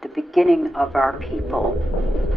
the beginning of our people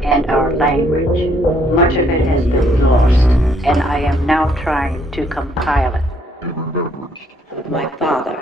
and our language. Much of it has been lost, and I am now trying to compile it. My father,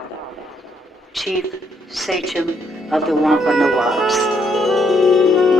Chief Sachem of the Wampanoags.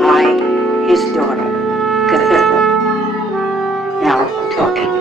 I, his daughter, Cthulhu. Now talking.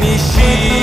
Mirar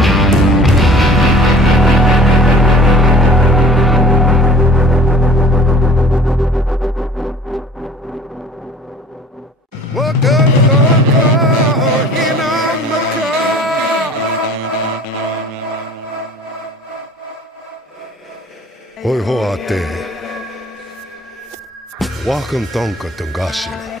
tonka tongashila.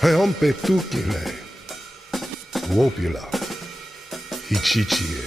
He ompe tukile. Wopila. Hichichie.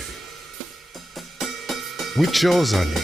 Wichozani.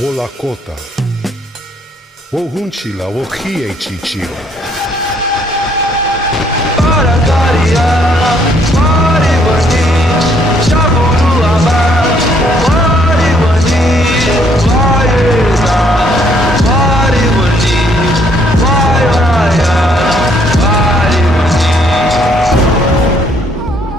Wolakota. Wohunchila. Wohie chichila. Paragaria.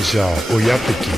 Wakaneja Oyateki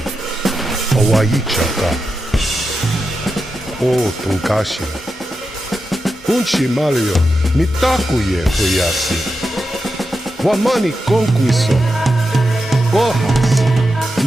Owaichaka O Tonkashira Hunchi Malio Mitakuye Oyasi Wamani Konkuiso Ohas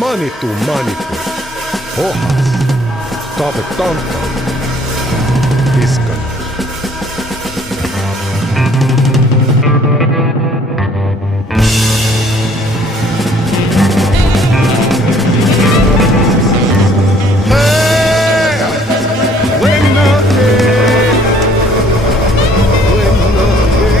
Mani tu Maniku Ohas Tave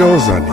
Wichozani.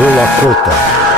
Rolakota.